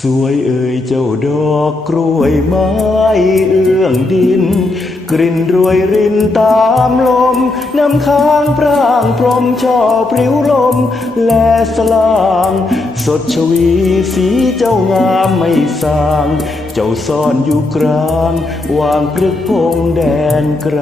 สวยเอ่ยเจ้าดอกกล้วยไม้เอื้องดิน กลิ่นรวยรินตามลม น้ำค้างพร่างพรมช่อพริ้วลม และสลาง สดชวีสีเจ้างามไม่สาง เจ้าซ่อนอยู่กลาง วางพฤกพงแดนไกล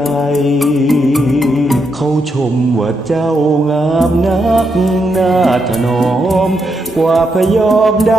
เขาชมว่าเจ้างามนักหน้าถนอม กว่าพยอมใด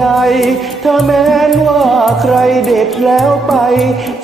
ใดถ้าแม้นว่าใครเด็ดแล้วไป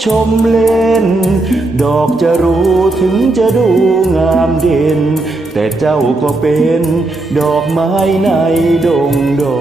ชมเล่น ดอกจะรู้ถึงจะดูงามเด่น แต่เจ้าก็เป็นดอกไม้ในดงดอ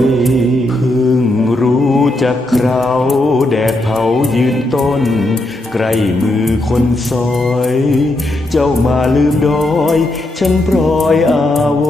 ย จักคราวแดดเผายืนต้น ใกล้มือคนซอย เจ้ามาลืมดอย ฉันพลอยอาว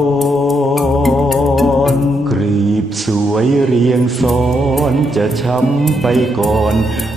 รกรีบสวยเรียงซ้อนจะช้ำไปก่อน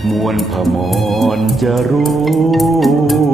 มวนพมรจะรู้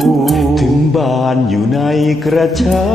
ถึงบ้านอยู่ในกระเช้า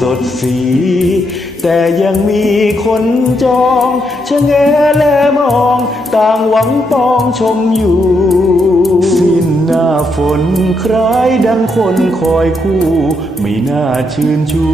สดสี แต่ยังมีคนจองชะแงและมอง ต่างหวังปองชมอยู่ สิ้นหน้าฝนคล้ายดังคนคอยคู่ ไม่น่าชื่นชู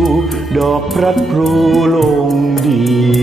ดอกพรัดพลูลงดี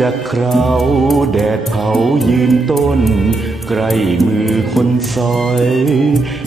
จักคราวแดดเผายืนต้น ใกล้มือคนซอย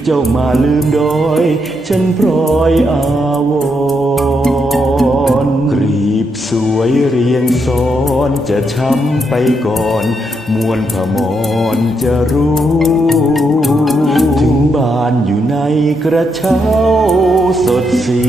เจ้ามาลืมดอย ฉันพลอยอาวรกรีบสวยเรียงซ้อนจะช้ำไปก่อน มวนพมรจะรู้ บ้านอยู่ในกระเช้าสดสี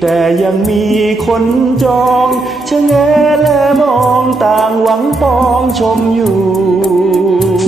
แต่ยังมีคนจองชะแงและมองต่างหวังปองชมอยู่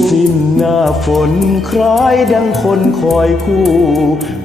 สิ้นหน้าฝนคล้ายดังคนคอยคู่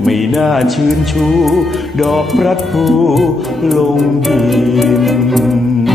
ไม่น่าชื่นชู ดอกพรัดพรูลงดิน